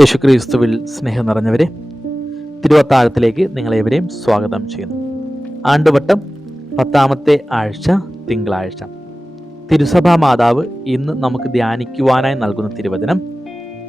യേശുക്രിസ്തുവിൽ സ്നേഹം നിറഞ്ഞവരെ തിരുവത്താഴത്തിലേക്ക് നിങ്ങളേവരെയും സ്വാഗതം ചെയ്യുന്നു. ആണ്ടുവട്ടം പത്താമത്തെ ആഴ്ച തിങ്കളാഴ്ച. തിരുസഭാ മാതാവ് ഇന്ന് നമുക്ക് ധ്യാനിക്കുവാനായി നൽകുന്ന തിരുവചനം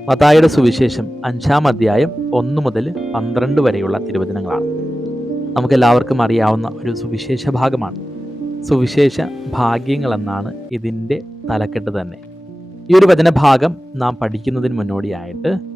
മതായുടെ സുവിശേഷം അഞ്ചാം അധ്യായം ഒന്ന് മുതൽ പന്ത്രണ്ട് വരെയുള്ള തിരുവചനങ്ങളാണ്. നമുക്കെല്ലാവർക്കും അറിയാവുന്ന ഒരു സുവിശേഷ ഭാഗമാണ്. സുവിശേഷ ഭാഗ്യങ്ങൾ എന്നാണ് ഇതിന്റെ തലക്കെട്ട് തന്നെ. ഈ ഒരു വചനഭാഗം നാം പഠിക്കുന്നതിന് മുന്നോടിയായിട്ട്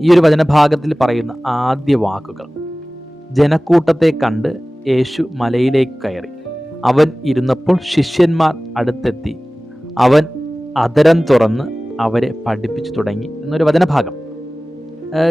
ഈ ഒരു വചനഭാഗത്തിൽ പറയുന്ന ആദ്യ വാക്കുകൾ. ജനക്കൂട്ടത്തെ കണ്ട് യേശു മലയിലേക്ക് കയറി. അവൻ ഇരുന്നപ്പോൾ ശിഷ്യന്മാർ അടുത്തെത്തി. അവൻ അതരം തുറന്ന് അവരെ പഠിപ്പിച്ചു തുടങ്ങി എന്നൊരു വചനഭാഗം.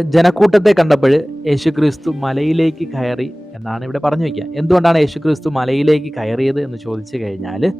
ജനക്കൂട്ടത്തെ കണ്ടപ്പോൾ യേശുക്രിസ്തു മലയിലേക്ക് കയറി എന്നാണ് ഇവിടെ പറഞ്ഞു വയ്ക്കുക എന്തുകൊണ്ടാണ് യേശുക്രിസ്തു മലയിലേക്ക് കയറിയത് എന്ന് ചോദിച്ചു കഴിഞ്ഞാൽ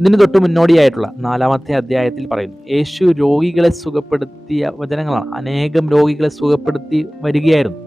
ഇതിന് തൊട്ട് മുന്നോടിയായിട്ടുള്ള നാലാമത്തെ അധ്യായത്തിൽ പറയുന്നു യേശു രോഗികളെ സുഖപ്പെടുത്തിയ വചനങ്ങളാണ്. അനേകം രോഗികളെ സുഖപ്പെടുത്തി വരികയായിരുന്നു.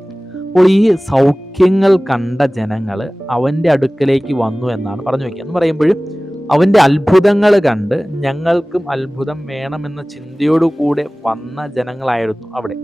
അപ്പോൾ ഈ സൗഖ്യങ്ങൾ കണ്ട ജനങ്ങൾ അവന്റെ അടുക്കലേക്ക് വന്നു എന്നാണ് പറഞ്ഞു വയ്ക്കുക എന്ന് പറയുമ്പോഴും അവന്റെ അത്ഭുതങ്ങൾ കണ്ട് ഞങ്ങൾക്കും അത്ഭുതം വേണമെന്ന ചിന്തയോടുകൂടെ വന്ന ജനങ്ങളായിരുന്നു അവിടെ.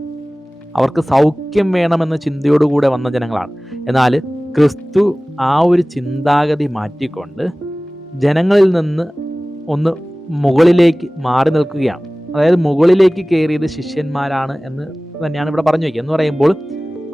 അവർക്ക് സൗഖ്യം വേണമെന്ന ചിന്തയോടുകൂടെ വന്ന ജനങ്ങളാണ്. എന്നാൽ ക്രിസ്തു ആ ഒരു ചിന്താഗതി മാറ്റിക്കൊണ്ട് ജനങ്ങളിൽ നിന്ന് ഒന്ന് മുകളിലേക്ക് മാറി നിൽക്കുകയാണ്. അതായത് മുകളിലേക്ക് കയറിയത് ശിഷ്യന്മാരാണ് എന്ന് തന്നെയാണ് ഇവിടെ പറഞ്ഞു വയ്ക്കുക എന്ന് പറയുമ്പോൾ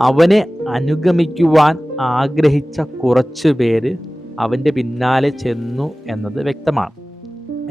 അവനെ അനുഗമിക്കുവാൻ ആഗ്രഹിച്ച കുറച്ച് പേര് അവന്റെ പിന്നാലെ ചെന്നു എന്നത് വ്യക്തമാണ്.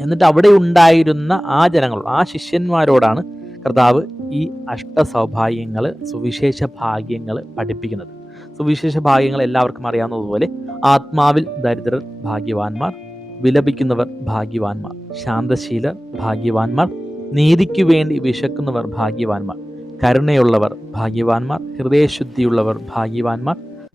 എന്നിട്ട് അവിടെ ഉണ്ടായിരുന്ന ആ ജനങ്ങൾ ആ ശിഷ്യന്മാരോടാണ് കർത്താവ് ഈ അഷ്ടസൗഭാഗ്യങ്ങൾ സുവിശേഷ ഭാഗ്യങ്ങൾ പഠിപ്പിക്കുന്നത്. സുവിശേഷ ഭാഗ്യങ്ങൾ എല്ലാവർക്കും അറിയാവുന്നതുപോലെ ആത്മാവിൽ ദരിദ്രർ ഭാഗ്യവാന്മാർ വിലപിക്കുന്നവർ ഭാഗ്യവാന്മാർ. ശാന്തശീല ഭാഗ്യവാന്മാർ. നീതിക്കു വേണ്ടി വിശക്കുന്നവർ ഭാഗ്യവാന്മാർ. കരുണയുള്ളവർ ഭാഗ്യവാന്മാർ. ഹൃദയശുദ്ധിയുള്ളവർ ഭാഗ്യവാന്മാർ.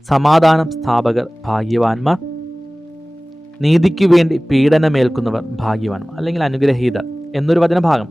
സമാധാനം സ്ഥാപകർ ഭാഗ്യവാന്മാർ. നീതിക്കു വേണ്ടി പീഡനമേൽക്കുന്നവർ ഭാഗ്യവാന്മാർ. അല്ലെങ്കിൽ അനുഗ്രഹീതർ എന്നൊരു വചനഭാഗം.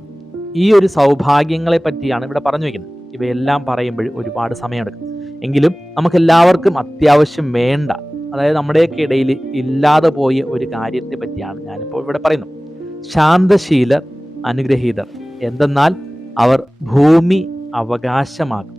ഈ ഒരു സൗഭാഗ്യങ്ങളെ പറ്റിയാണ് ഇവിടെ പറഞ്ഞു വയ്ക്കുന്നത് ഇവയെല്ലാം പറയുമ്പോൾ ഒരുപാട് സമയമെടുക്കും. എങ്കിലും നമുക്കെല്ലാവർക്കും അത്യാവശ്യം വേണ്ട അതായത് നമ്മുടെയൊക്കെ ഇടയിൽ ഇല്ലാതെ പോയ ഒരു കാര്യത്തെ പറ്റിയാണ് ഞാനിപ്പോൾ ഇവിടെ പറയുന്നത്. ശാന്തശീലർ അനുഗ്രഹീതർ. എന്തെന്നാൽ അവർ ഭൂമി അവകാശമാകും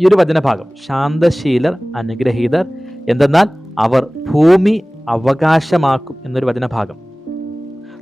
ഈ ഒരു വചനഭാഗം ശാന്തശീലർ അനുഗ്രഹീതർ. എന്തെന്നാൽ അവർ ഭൂമി അവകാശമാക്കും എന്നൊരു വചനഭാഗം.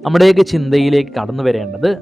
നമ്മുടെയൊക്കെ ചിന്തയിലേക്ക് കടന്നു വരേണ്ടത്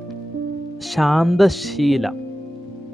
ശാന്തശീല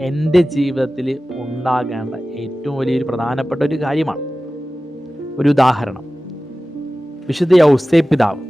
എന്റെ ജീവിതത്തിൽ ഉണ്ടാകേണ്ട ഏറ്റവും വലിയൊരു പ്രധാനപ്പെട്ട ഒരു കാര്യമാണ്. ഒരു ഉദാഹരണം. വിശുദ്ധ യൗസേ പിതാവ്.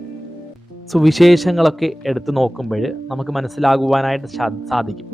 സുവിശേഷങ്ങളൊക്കെ എടുത്തു നോക്കുമ്പോൾ നമുക്ക് മനസ്സിലാകുവാനായിട്ട് സാധിക്കും.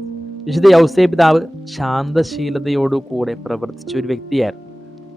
വിശുദ്ധ യൗസേ പിതാവ് ശാന്തശീലതയോടുകൂടെ പ്രവർത്തിച്ച ഒരു വ്യക്തിയായിരുന്നു.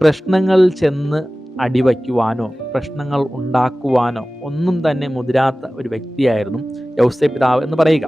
പ്രശ്നങ്ങൾ ചെന്ന് അടിവയ്ക്കുവാനോ പ്രശ്നങ്ങൾ ഉണ്ടാക്കുവാനോ ഒന്നും തന്നെ മുതിരാത്ത ഒരു വ്യക്തിയായിരുന്നു യൗസേ പിതാവ് എന്ന് പറയുക.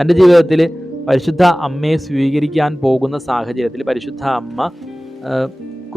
തന്റെ ജീവിതത്തിൽ പരിശുദ്ധ അമ്മയെ സ്വീകരിക്കാൻ പോകുന്ന സാഹചര്യത്തിൽ പരിശുദ്ധ അമ്മ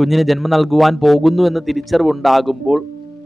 കുഞ്ഞിന് ജന്മം നൽകുവാൻ പോകുന്നു എന്ന് തിരിച്ചറിവുണ്ടാകുമ്പോൾ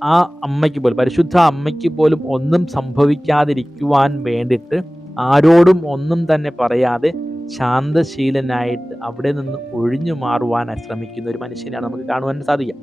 ആ അമ്മയ്ക്ക് പോലും പരിശുദ്ധ അമ്മയ്ക്ക് പോലും ഒന്നും സംഭവിക്കാതിരിക്കുവാൻ വേണ്ടിയിട്ട് ആരോടും ഒന്നും തന്നെ പറയാതെ ശാന്തശീലനായിട്ട് അവിടെ നിന്ന് ഒഴിഞ്ഞു മാറുവാൻ ശ്രമിക്കുന്ന ഒരു മനുഷ്യനെയാണ് നമുക്ക് കാണുവാൻ സാധിക്കുക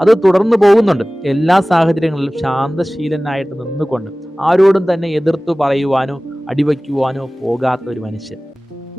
അത് തുടർന്ന് പോകുന്നുണ്ട്. എല്ലാ സാഹചര്യങ്ങളിലും ശാന്തശീലനായിട്ട് നിന്നുകൊണ്ട് ആരോടും തന്നെ എതിർത്തു പറയുവാനോ അടിവയ്ക്കുവാനോ പോകാത്ത ഒരു മനുഷ്യൻ.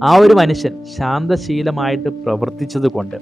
ആ ഒരു മനുഷ്യൻ ശാന്തശീലമായിട്ട് പ്രവർത്തിച്ചത് കൊണ്ട്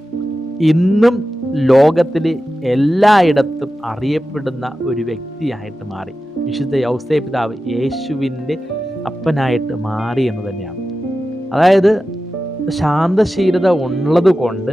ഇന്നും ലോകത്തിൽ എല്ലായിടത്തും അറിയപ്പെടുന്ന ഒരു വ്യക്തിയായിട്ട് മാറി. വിശുദ്ധ യൗസേ പിതാവ് യേശുവിന്റെ അപ്പനായിട്ട് മാറി എന്ന് തന്നെയാണ്. അതായത് ശാന്തശീലത ഉള്ളത് കൊണ്ട്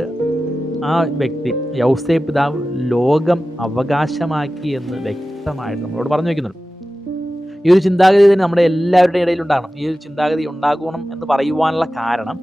ആ വ്യക്തി യൗസേ പിതാവ് ലോകം അവകാശമാക്കി എന്ന് വ്യക്തമായിട്ട് നമ്മളോട് പറഞ്ഞു വയ്ക്കുന്നുണ്ട്. ഈ ഒരു ചിന്താഗതി തന്നെ നമ്മുടെ എല്ലാവരുടെ ഇടയിൽ ഉണ്ടാകണം. ഈ ഒരു ചിന്താഗതി ഉണ്ടാകണം എന്ന് പറയുവാനുള്ള കാരണം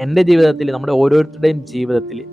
എന്റെ ജീവിതത്തിൽ നമ്മുടെ ഓരോരുത്തരുടെയും ജീവിതത്തിൽ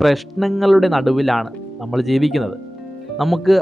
പ്രശ്നങ്ങളുടെ നടുവിലാണ് നമ്മൾ ജീവിക്കുന്നത്. നമുക്ക്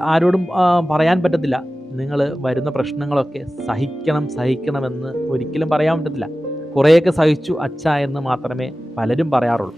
ആരോടും പറയാൻ പറ്റത്തില്ല. നിങ്ങൾ വരുന്ന പ്രശ്നങ്ങളൊക്കെ സഹിക്കണം സഹിക്കണമെന്ന് ഒരിക്കലും പറയാൻ പറ്റത്തില്ല. കുറേയൊക്കെ സഹിച്ചു അച്ഛ എന്ന് മാത്രമേ പലരും പറയാറുള്ളൂ.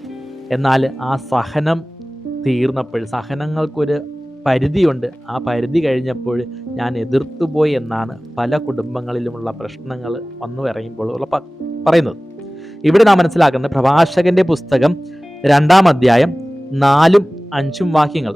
എന്നാൽ ആ സഹനം തീർന്നപ്പോൾ സഹനങ്ങൾക്കൊരു പരിധിയുണ്ട്. ആ പരിധി കഴിഞ്ഞപ്പോൾ ഞാൻ എതിർത്തുപോയി എന്നാണ് പല കുടുംബങ്ങളിലുമുള്ള പ്രശ്നങ്ങൾ വന്നു ഇറങ്ങുമ്പോൾ ഉള്ള പറയുന്നത്. ഇവിടെ നാം മനസ്സിലാക്കുന്നത് പ്രഭാഷകന്റെ പുസ്തകം രണ്ടാം അധ്യായം നാലും അഞ്ചും വാക്യങ്ങൾ.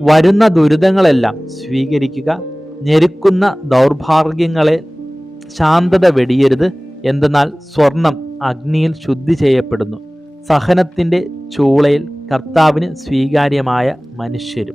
വരുന്ന ദുരിതങ്ങളെല്ലാം സ്വീകരിക്കുക ഞെരുക്കുന്ന ദൗർഭാഗ്യങ്ങളെ ശാന്തത വെടിയരുത് എന്തെന്നാൽ സ്വർണം അഗ്നിയിൽ ശുദ്ധി ചെയ്യപ്പെടുന്നു. സഹനത്തിന്റെ ചൂളയിൽ കർത്താവിന് സ്വീകാര്യമായ മനുഷ്യരും.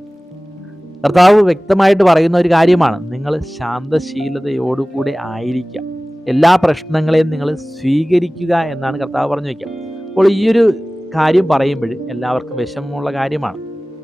കർത്താവ് വ്യക്തമായിട്ട് പറയുന്ന ഒരു കാര്യമാണ് നിങ്ങൾ ശാന്തശീലതയോടുകൂടെ ആയിരിക്കുക. എല്ലാ പ്രശ്നങ്ങളെയും നിങ്ങൾ സ്വീകരിക്കുക എന്നാണ് കർത്താവ് പറഞ്ഞു വയ്ക്കുക. അപ്പോൾ ഈ ഒരു കാര്യം പറയുമ്പോൾ എല്ലാവർക്കും വിഷമമുള്ള കാര്യമാണ്.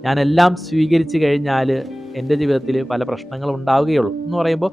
ഞാനെല്ലാം സ്വീകരിച്ചു കഴിഞ്ഞാൽ എന്റെ ജീവിതത്തിൽ പല പ്രശ്നങ്ങളും ഉണ്ടാവുകയുള്ളൂ. എന്ന് പറയുമ്പോൾ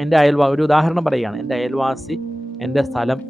എന്റെ അയൽവാ ഒരു ഉദാഹരണം പറയുകയാണ്. എന്റെ അയൽവാസി എന്റെ സ്ഥലം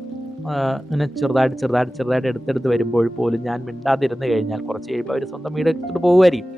ഇങ്ങനെ ചെറുതായിട്ട് ചെറുതായിട്ട് ചെറുതായിട്ട് എടുത്തെടുത്ത് വരുമ്പോൾ പോലും ഞാൻ മിണ്ടാതിരുന്ന് കഴിഞ്ഞാൽ കുറച്ച് കഴിയുമ്പോൾ അവർ സ്വന്തം വീട് എടുത്തിട്ട് പോകുമായിരിക്കും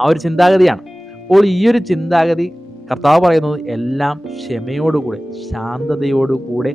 ആ ഒരു ചിന്താഗതിയാണ്. അപ്പോൾ ഈ ഒരു ചിന്താഗതി കർത്താവ് പറയുന്നത് എല്ലാം ക്ഷമയോടുകൂടെ ശാന്തതയോടുകൂടെ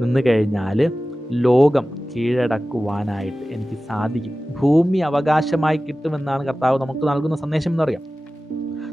നിന്ന് കഴിഞ്ഞാൽ ലോകം കീഴടക്കുവാനായിട്ട് എനിക്ക് സാധിക്കും. ഭൂമി അവകാശമായി കിട്ടുമെന്നാണ് കർത്താവ് നമുക്ക് നൽകുന്ന സന്ദേശം എന്നറിയാം.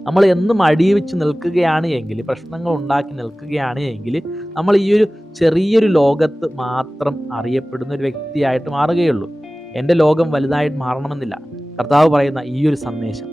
നമ്മൾ എന്നും അടിവെച്ച് നിൽക്കുകയാണ് എങ്കിൽ പ്രശ്നങ്ങൾ ഉണ്ടാക്കി നിൽക്കുകയാണ് എങ്കിൽ നമ്മൾ ഈ ഒരു ചെറിയൊരു ലോകത്ത് മാത്രം അറിയപ്പെടുന്ന ഒരു വ്യക്തിയായിട്ട് മാറുകയുള്ളൂ. എന്റെ ലോകം വലുതായിട്ട് മാറണമെന്നില്ല. കർത്താവ് പറയുന്ന ഈ ഒരു സന്ദേശം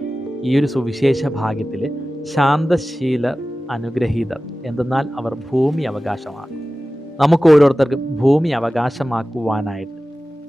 ഈ ഒരു സുവിശേഷ ഭാഗ്യത്തിൽ ശാന്തശീല അനുഗ്രഹീതർ. എന്തെന്നാൽ അവർ ഭൂമി അവകാശമാണ്. നമുക്ക് ഓരോരുത്തർക്കും ഭൂമി അവകാശമാക്കുവാനായിട്ട്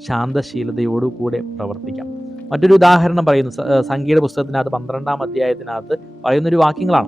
ശാന്തശീലതയോടുകൂടെ പ്രവർത്തിക്കാം. മറ്റൊരു ഉദാഹരണം പറയുന്നു. സംഗീത പുസ്തകത്തിനകത്ത് പന്ത്രണ്ടാം അധ്യായത്തിനകത്ത് പറയുന്നൊരു വാക്യങ്ങളാണ്.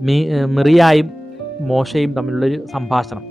മീ മിറിയായും മോശയും തമ്മിലുള്ളൊരു സംഭാഷണം.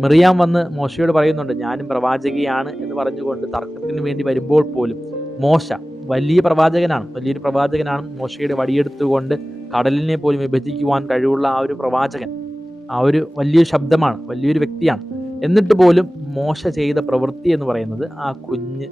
മിറിയാം വന്ന് മോശയോട് പറയുന്നുണ്ട് ഞാനും പ്രവാചകിയാണ് എന്ന് പറഞ്ഞുകൊണ്ട് തർക്കത്തിന് വേണ്ടി വരുമ്പോൾ പോലും മോശ വലിയ പ്രവാചകനാണ്. വലിയൊരു പ്രവാചകനാണ് മോശയുടെ വടിയെടുത്തുകൊണ്ട് കടലിനെ പോലും വിഭജിക്കുവാൻ കഴിവുള്ള ആ ഒരു പ്രവാചകൻ. ആ ഒരു വലിയ ശബ്ദമാണ് വലിയൊരു വ്യക്തിയാണ്. എന്നിട്ട് പോലും മോശ ചെയ്ത പ്രവൃത്തി എന്ന് പറയുന്നത് ആ കുഞ്ഞ്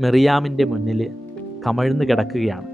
മെറിയാമിന്റെ മുന്നിൽ കമഴ്ന്നു കിടക്കുകയാണ്.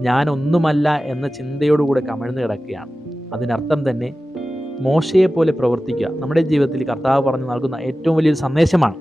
ഞാൻ ഒന്നുമല്ല എന്ന ചിന്തയോടുകൂടെ കമഴ്ന്നു കിടക്കുകയാണ്. അതിനർത്ഥം തന്നെ മോശയെ പോലെ പ്രവർത്തിക്കുക നമ്മുടെ ജീവിതത്തിൽ കർത്താവ് പറഞ്ഞു നൽകുന്ന ഏറ്റവും വലിയൊരു സന്ദേശമാണ്.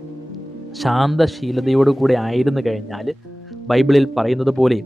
ശാന്തശീലതയോടുകൂടെ ആയിരുന്നു കഴിഞ്ഞാൽ ബൈബിളിൽ പറയുന്നത് പോലെ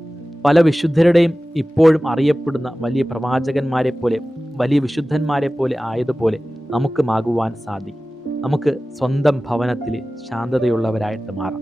പല വിശുദ്ധരുടെയും ഇപ്പോഴും അറിയപ്പെടുന്ന വലിയ പ്രവാചകന്മാരെ പോലെ വലിയ വിശുദ്ധന്മാരെ പോലെ ആയതുപോലെ നമുക്കുമാകുവാൻ സാധിക്കും. നമുക്ക് സ്വന്തം ഭവനത്തിൽ ശാന്തതയുള്ളവരായിട്ട് മാറാം.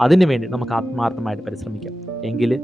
അതിനുവേണ്ടി നമുക്ക് ആത്മാർത്ഥമായിട്ട് പരിശ്രമിക്കാം. എങ്കിൽ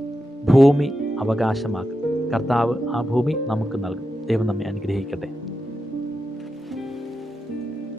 ഭൂമി അവകാശമാക്കും കർത്താവ് ആ ഭൂമി നമുക്ക് നൽകും. ദൈവം നമ്മെ അനുഗ്രഹിക്കട്ടെ.